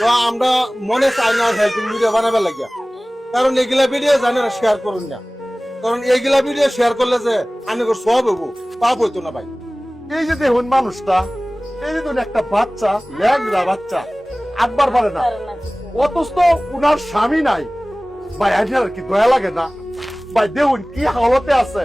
তো আমরা মনে চাই না হেল্পিং ভিডিও বানাবার লাগিয়া। কারণ এগুলা ভিডিও জানে শেয়ার করুন না। কারণ এইগুলা ভিডিও শেয়ার করলে যে আমি সব হব পাপ হইতো না ভাই। এই যে দেখুন মানুষটা, এই যে দেখুন একটা বাচ্চা ল্যাংরা বাচ্চা, আটবার পারে না। অথচ উনার স্বামী নাই। ভাই, আইনার কি দয়া লাগে না। ভাই, দেখুন কি হালতে আছে।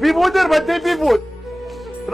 বিপদের মধ্যে বিপদ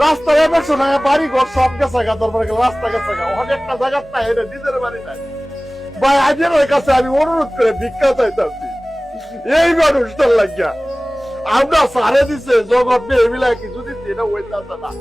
রাস্তায় এবার শোনা, বাড়ি ঘর সব গেছে গা, দরবার রাস্তা গেছে গা। অনেক একটা জায়গা নাই, এটা নিজের বাড়ি নাই। ভাই আইনের কাছে আমি অনুরোধ করে ভিক্ষা চাইতাছি। এই মানুষটার লাগিয়া। আমরা সারে দিছে, জগৎ এগুলা কিছু দিচ্ছি এটা হইতাছে না।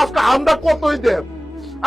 আজকে আমরা কতই দেব?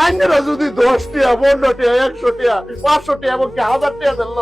আইনেরা যদি দশ টিয়া, পনেরো টিয়া, একশো টিয়া, পাঁচশো টিয়া, এমনকি হাজার টিয়া দিল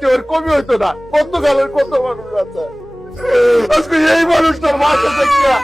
কেউ কমই হইতো না। কত কত মানুষ আছে? আজকে এই মানুষটার মাঠে দেখিয়া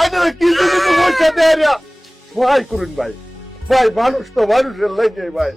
আইনেরা কিছু কিছু পয়সা ভাই করুন ভাই। ভাই, মানুষ তো মানুষের লাগে ভাই।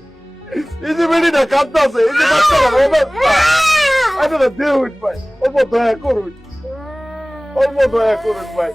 কাঁদতেছে বাচ্চারা ভাই দয়া করুন। দয়া করুন ভাই।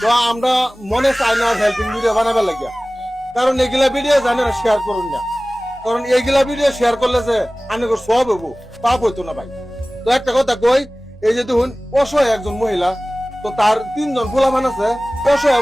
তো আমরা মনে চাই না হেল্পিং ভিডিও লাগিয়া। কারণ এগুলা ভিডিও জানে না শেয়ার করুন না। কারণ এইগুলা ভিডিও শেয়ার করলে যে আমি সব হব পাপ হইতো না ভাই। তো একটা কথা কই, এই যে দেখুন, অসহায় একজন মহিলা তো তার তিনজন গোলামান আছে।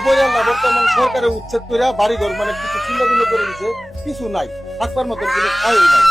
পরিবার বর্তমান সরকারে উচ্ছেদ করে বাড়ি ঘর মানে কিছু ছিন্ন ভিন্ন করে দিছে কিছু নাই থাকবার মতন কোনো খাই নাই।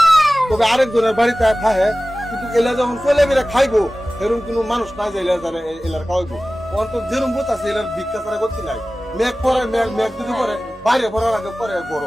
তবে আরেকজনের বাড়িতে খায় কিন্তু এলা যখন চলে বেড়ে খাইবো এরকম কোনো মানুষ নাই যে এলা জানে এলার খাওয়াইবো। অন্তত যেরকম বোধ আছে, এলার ভিক্ষা ছাড়া করতে নাই। মেঘ পরে, মেঘ মেঘ যদি পরে, বাইরে পড়ার আগে পরে বড়।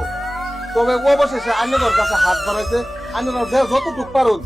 তবে অবশেষে আন্যদের কাছে হাত বাড়াইছে। আন্যরা যে যতটুক পারুন,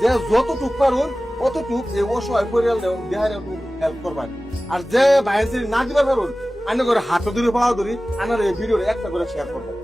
যে যতটুক পারুন অতটুক এই অসহায় পরিয়াল দেও দেহারে হেল্প করবেন। আর যে বাইরে না দিবার পারুন আন্য করে হাত ধরে পাওয়া ধরি, আনার এই ভিডিও একটা করে শেয়ার করবেন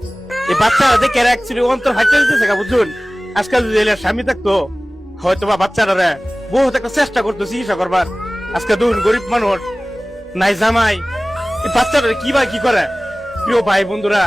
এই বাচ্চারা দেখে অ্যাকচুয়ালি অন্তর হাইতে দিতেছে বুঝুন আজকাল যদি স্বামী থাকতো হয়তো বা বাচ্চারা বহুত একটা চেষ্টা করতো চিকিৎসা করবার। আজকে দুন গরিব মানুষ, নাই জামাই, এই বাচ্চারা কি বা কি করে? প্রিয় ভাই বন্ধুরা,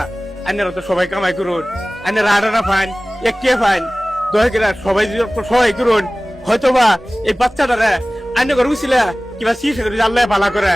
আইনারা তো সবাই কামাই করুন, আইনারা আডানা ফাইন একটিয়ে ফাইন, দয়া করে সবাই সহায় করুন হয়তো বা এই বাচ্চাটারে আইনে করে উচিলা কিবা চিকিৎসা করে আল্লাহ ভালো করে।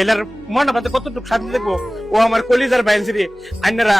এলার মনে পাতে কতটুকু শান্তি দেখব ও আমার কলিজার বাইন সিরি আইনারা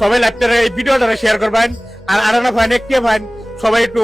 সবাই লাইভটারে এই ভিডিওটা শেয়ার করবেন। আর আরানা ফাইন একটিয়ে ফাইন সবাই একটু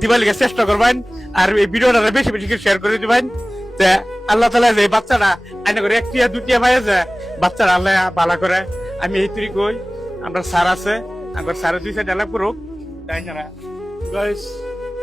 দিবালিকে চেষ্টা করবেন। আর এই ভিডিওটা বেশি বেশি করে শেয়ার করে দিবেন। তে আল্লাহ তালা যে বাচ্চাটা আইনা করে একটিয়া, দুটিয়া ভাই আছে, বাচ্চারা আল্লাহ ভালো করে। আমি এই তুই কই আমরা স্যার আছে আমার স্যারের দুই সাইড আলাপ করুক। তাই না?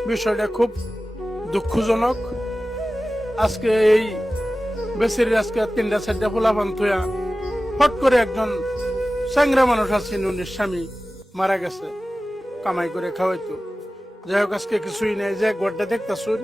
বিষয়টা খুব দুঃখজনক। আজকে এই বেসির আজকে তিনটা চারটা ফোলাফান থুয়া হট করে একজন স্যাংরা মানুষ আছে, নুনের স্বামী, মারা গেছে, কামাই করে খাওয়াইতো। যাই হোক, আজকে কিছুই নেই। যে গড়টা দেখতেছুন,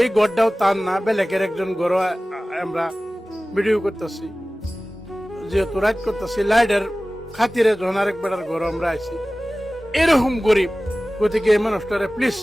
এই গড়টাও তার না বেলেগের একজন গড় আমরা ভিডিও করতেছি। যেহেতু রাইড করতেছি লাইটের খাতিরে যখন আরেক বেড়ার ঘর আমরা আছি এরকম গরিব গতিকে এই মানুষটারে প্লিজ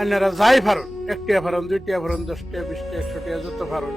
আপনারা যাই ফারুন একটিয়া ফারুন দুইটিয়া ফারুন দশটিয়া, বিশটিয়া একশোটিয়া যত ফারুন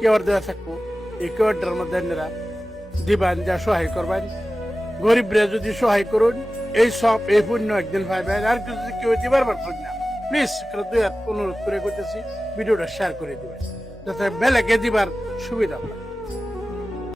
কেওয়ার দেওয়া থাকব, এই কেওয়ারটার মধ্যে আপনারা দিবান, যা সহায় করবেন। গরিবরা যদি সহায় করুন, এই সব, এই পুণ্য একদিন পাইবেন আর কিছু যদি কেউ দিবার পারছেন না। প্লিজ দুই হাত অনুরোধ করে করতেছি ভিডিওটা শেয়ার করে দিবেন, যাতে বেলেগে দিবার সুবিধা হয়।